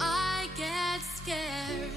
I get scared,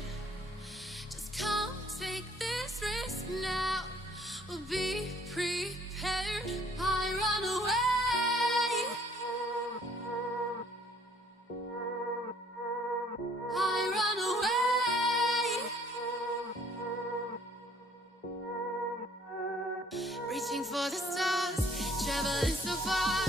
just come take this risk now. We'll be prepared. I run away. I run away. Reaching for the stars, traveling so far,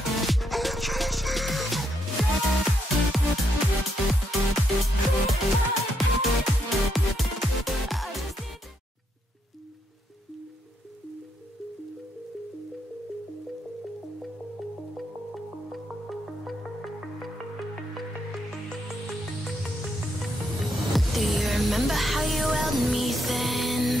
Remember how you held me then?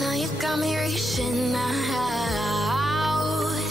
Now you've got me reaching out, out.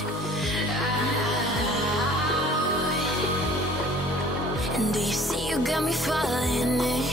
And do you see you got me falling in?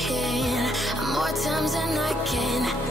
More times than I can.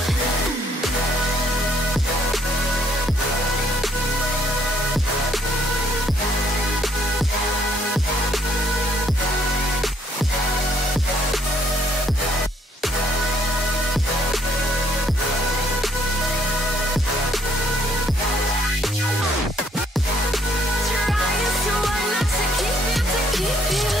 keep you.